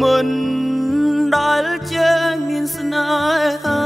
មិនដែលចេះមានស្នេហា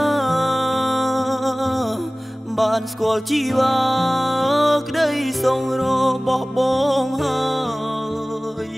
បានស្គាល់ជីវាក្តីសងរបស់បងហើយ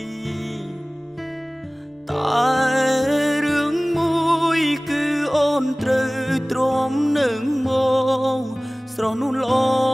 តែរឿងមួយគឺអូនត្រូវទ្រាំនឹងមកស្រស់នោះល្អ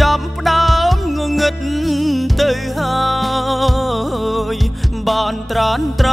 ចាំផ្ដើមងងឹតទៅហើយបានត្រានត្រ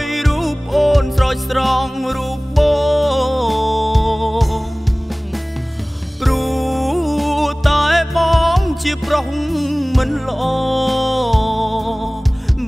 យរូបអូនស្រោចស្រង់រូបបងព្រោះតែបងជាប្រុសមិនល្អ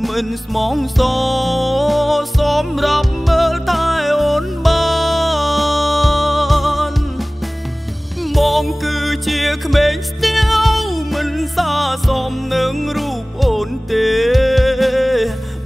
មិនស្មងសសម្រាប់ ក្មេងស្ទាវមិនសាសមនឹងរូបអូនទេ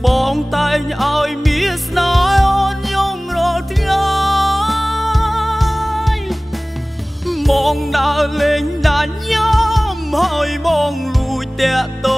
បងតែងឲ្យមានស្នេហ៍អូនយំរាល់ថ្ងៃមកដើរលេងដាច់ញ៉ាំហើយបងលួចតាក់ត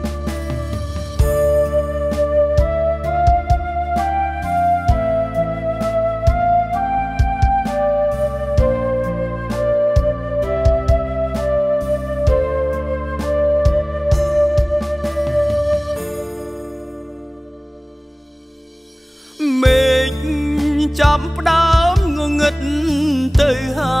ហើ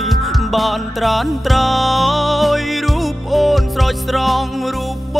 យបានត្រានត្រយរូបអូនស្រោចស្រង់រូបប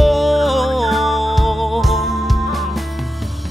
ង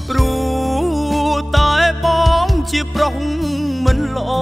ព្រោះតែបងជាប្រុសមិនល្អ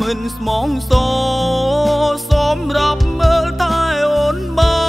មិនស្មងសសម្រាប់មើលតែអូនបា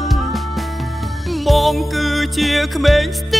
នបងគឺជាក្មេងស្ទា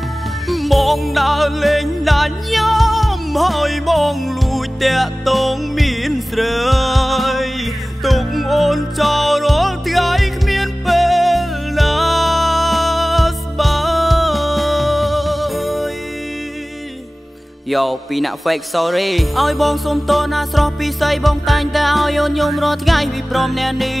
យោពីអ្នក fake sorry ឲ្យបងសុំតណាស្រស់ពីស័យបងតែងតែឲ្យអូនយំរាល់ថ្ងៃវិព្រមអ្នកនេះ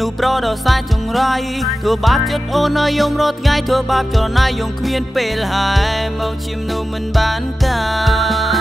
នោះប្រដល់សែចង្រៃធ្វើបាបចិត្តអូនឲ្យយំរាល់ថ្ងៃធ្វើបាបចរណៃយំគ្មានពេលហើយមកជាមនុស្សមិនបានការដើរ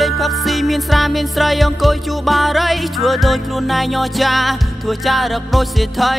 លេងផឹកស៊ីមានស្រាមានស្រីអង្គុយជួបារីធ្វើដូចខ្លួនឯងញ័រចាធ្វើចារឹកដូចសេដ្ឋី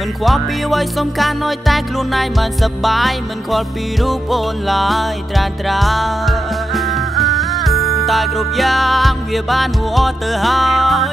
មិនខ្វល់ពីអ្វីសំខាន់ឲ្យតែខ្លួនឯងបានសប្បាយមិនខ្វល់ពីរូបអូនឡើយត្រានត្រាតែគ្រប់យ៉ាងវាបានហួអត់ទៅហើ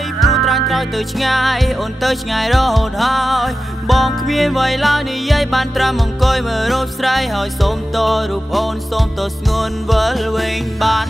យព្រោះ ត្រាញ់ត្រូវទៅឆ្ងាយអូនទៅឆ្ងាយរហូតហើយបងគ្មានអ្វីឡើយនិយាយបានត្រឹមអង្គុយមើលរូបស្រីហើយសូមតរូបអូនសូមតស្ងួនវិលវិញបាន